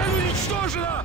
Цель уничтожена!